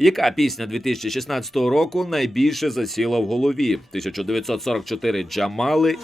Яка пісня 2016 року найбільше засіла в голові? 1944 Джамали,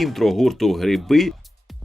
інтро гурту Гриби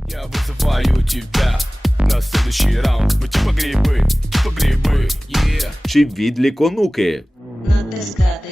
Я вызываю тебя на следующий раунд Мы типа грибы, типа грибы, yeah чи відлік онуки? Натискати.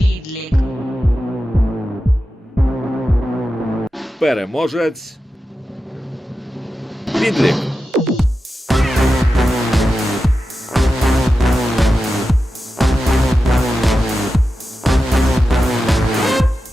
Відлік. Переможець. Відлік.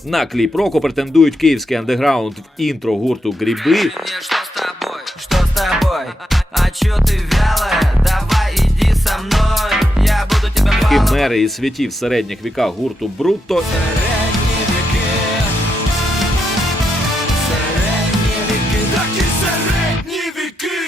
На кліп року претендують київський андеграунд в інтро гурту Мне что с тобой? Что с тобой? А чё ты вялая? Давай иди со мной. Я буду баловать. химери і святі в середніх віках гурту Брутто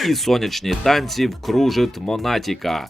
і сонячні танці вкружить Монатіка.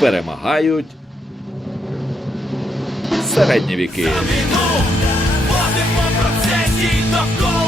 Перемагають середні віки. Довкола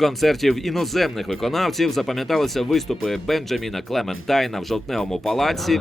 концертів іноземних виконавців запам'яталися виступи Бенджаміна Клементайна в жовтневому палаці,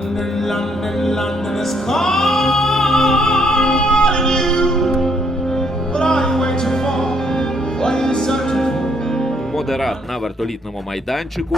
модерат на вертолітному майданчику.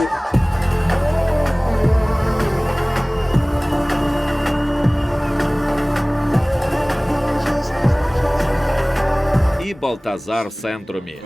І Балтазар в центрумі.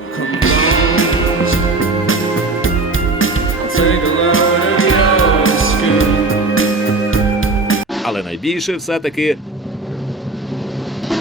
Але найбільше все-таки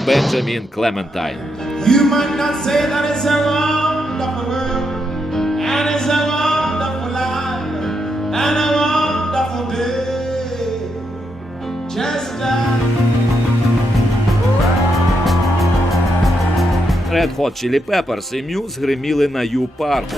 Бенджамін Клементайн. Red Hot Chili Peppers і Muse гриміли на Ю-парку.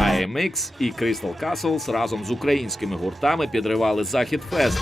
AMX і Crystal Castles разом з українськими гуртами підривали Захід Фест.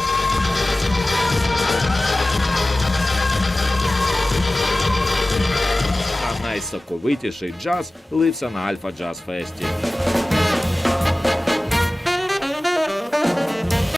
А найсоковитіший джаз лився на Альфа Джаз Фесті.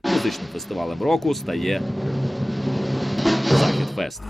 Музичним фестивалем року стає Фест.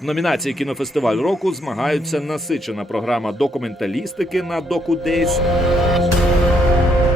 В номінації кінофестиваль року змагаються насичена програма документалістики на Доку Дейс.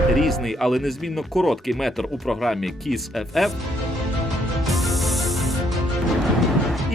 Різний, але незмінно короткий метр у програмі Kiss FF.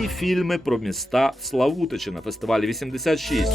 Фільми про міста Славутичі на фестивалі 86.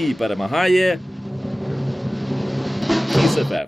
І перемагає Kiss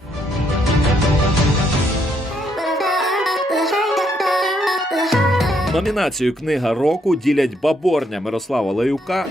Номінацію Книга року ділять баборня Мирослава Лаюка.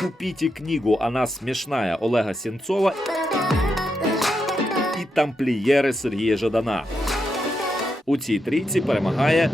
Купіть книгу «Она смішная» Олега Сінцова тамплієри Сергія Жадана. У цій трійці перемагає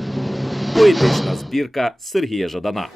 поетична збірка Сергія Жадана.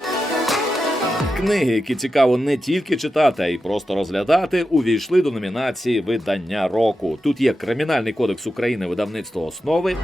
Книги, які цікаво не тільки читати, а й просто розглядати, увійшли до номінації видання року. Тут є Кримінальний кодекс України видавництво основи.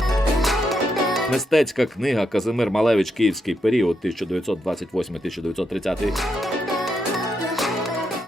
Мистецька книга Казимир Малевич Київський період 1928-1930.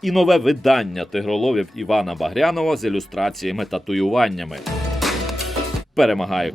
І нове видання тигроловів Івана Багрянова з ілюстраціями татуюваннями. Перемагає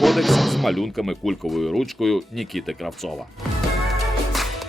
кодекс з малюнками кульковою ручкою Нікіти Кравцова.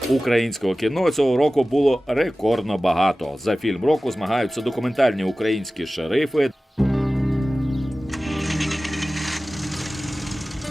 Українського кіно цього року було рекордно багато. За фільм року змагаються документальні українські шерифи.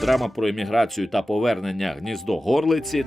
Драма про еміграцію та повернення гніздо горлиці.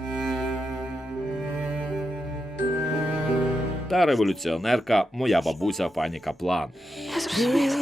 Та революціонерка Моя бабуся пані Каплан. Я зрозуміла.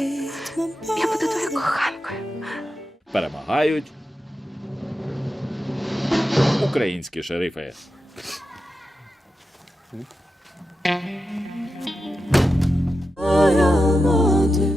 Я буду твоєю коханкою. Перемагають українські шерифи.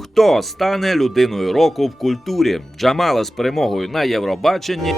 Хто стане людиною року в культурі? Джамала з перемогою на Євробаченні.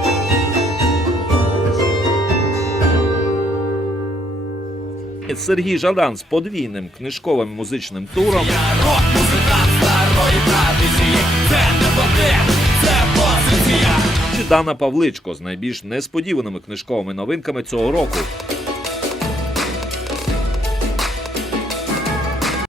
Сергій Жадан з подвійним книжковим музичним туром. Рок, музикант старої традиції, це не води, це позиція. Чи Дана Павличко з найбільш несподіваними книжковими новинками цього року.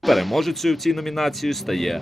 Переможецею в цій номінації стає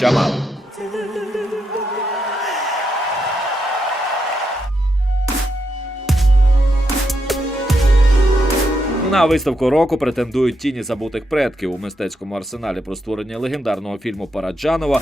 Джамала. На виставку року претендують тіні забутих предків у мистецькому арсеналі про створення легендарного фільму Параджанова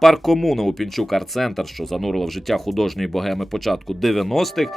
Парк комуна у Пінчук Арт-Центр, що занурило в життя художньої богеми початку 90-х.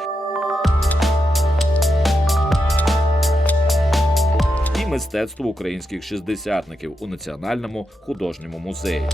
І мистецтво українських шістдесятників у Національному художньому музеї.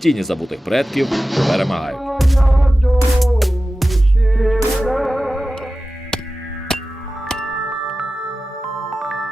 Тіні забутих предків перемагають.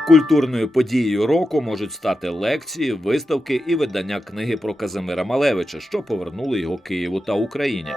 Культурною подією року можуть стати лекції, виставки і видання книги про Казимира Малевича, що повернули його Києву та Україні.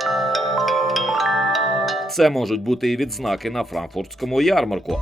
Це можуть бути і відзнаки на франкфуртському ярмарку.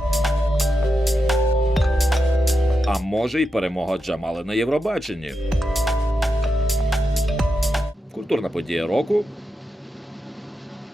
А може й перемога Джамали на Євробаченні. Культурна подія року.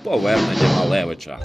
Повернення Малевича.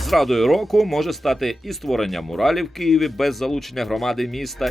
Зрадою року може стати і створення муралів в Києві без залучення громади міста,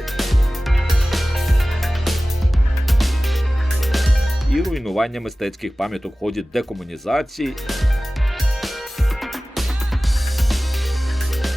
і руйнування мистецьких пам'яток в ході декомунізації.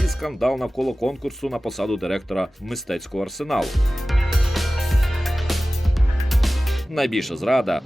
І скандал навколо конкурсу на посаду директора мистецького арсеналу. Найбільша зрада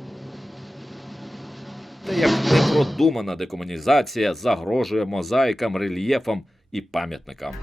та як непродумана декомунізація загрожує мозаїкам, рельєфам і пам'ятникам.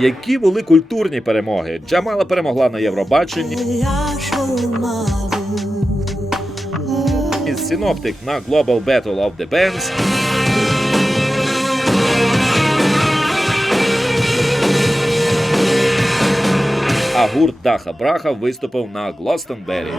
Які були культурні перемоги? Джамала перемогла на Євробаченні. Із Синоптик на Global Battle of the Bands. А гурт Даха Браха виступив на Глостонбері.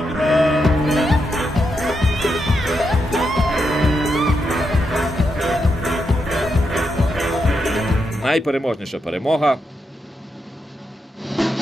Найпереможніша перемога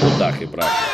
у Дахи Брахи.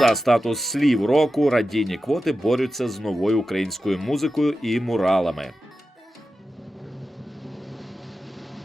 За статус слів року радійні квоти борються з новою українською музикою і муралами.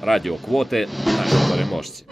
Радіоквоти наші переможці.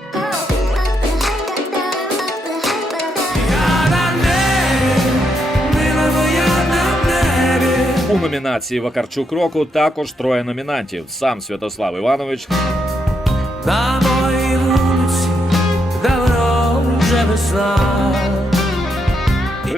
У номінації Вакарчук року також троє номінантів. Сам Святослав Іванович, На моїй вулиці давно вже весна.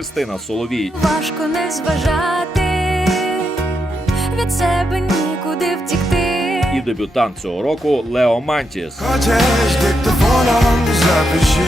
Христина Соловій Важко не зважати, від себе нікуди втікти. і дебютант цього року Лео Мантіс. Хочеш диктофоном запиши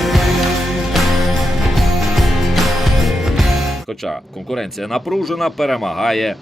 Хоча конкуренція напружена, перемагає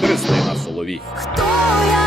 Христина Соловій. Хто як